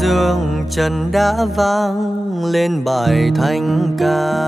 dương trần đã vang lên bài thanh ca.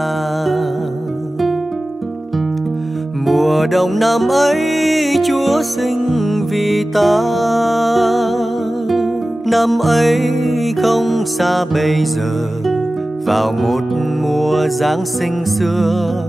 Mùa đông năm ấy chúa sinh vì ta. Năm ấy không xa bây giờ, vào một mùa giáng sinh xưa,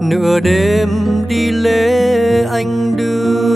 nửa đêm đi lễ anh đưa.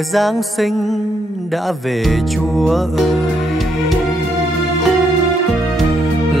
Mùa giáng sinh đã về chúa ơi.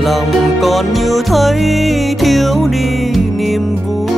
Lòng còn như thấy thiếu đi niềm vui.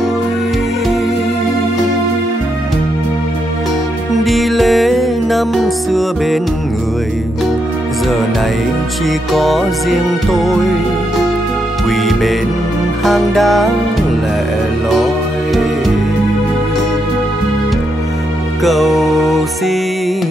Đi lễ năm xưa bên người, giờ này chỉ có riêng tôi. Quỳ bên hang đá lẻ loi. Cầu xin.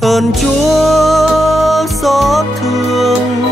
Ơn chúa xót thương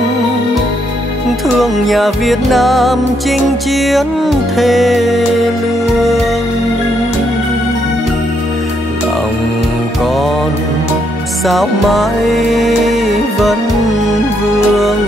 thương nhà việt nam chinh chiến thề lương. Lòng con sao mãi vẫn vương,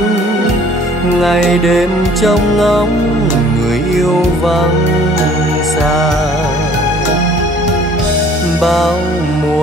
ngày đêm trong ngóng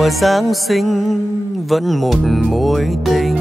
mùa giáng sinh vẫn một mối tình.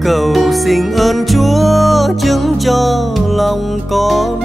Cầu xin ơn chúa chứng cho lòng con.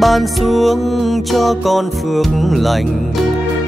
Ban xuống cho con phước lành,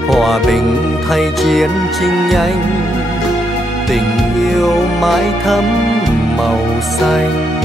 hòa bình thay chiến chinh nhanh tình yêu mãi thấm màu xanh.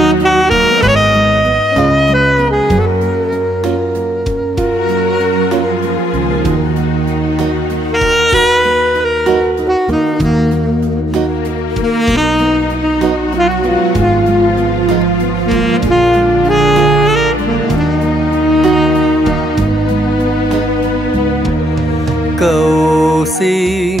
Xin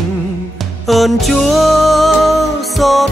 ơn chúa xót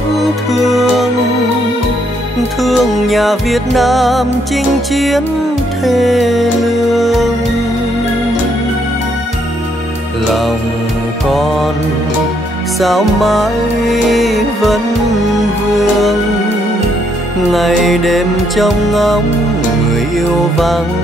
thương thương nhà việt nam chinh chiến thê lương. Lòng con sao mãi vẫn vương, ngày đêm trong ngóng người yêu vắng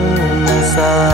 xa.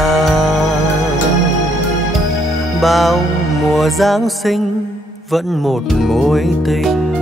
Bao mùa giáng sinh vẫn một mối tình.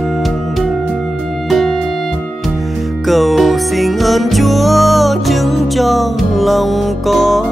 Cầu xin ơn chúa chứng cho lòng con.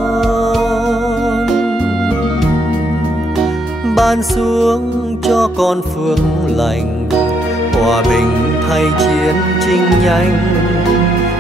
Ban xuống cho con phương lành, hòa bình thay chiến chinh nhanh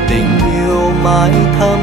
tình yêu mãi thấm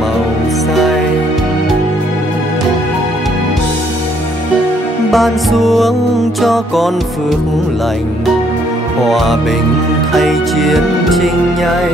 màu xanh. Ban xuống cho con phước lành. Hòa bình thay chiến chinh nhay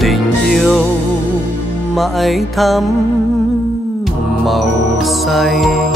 tình yêu mãi thắm màu xanh.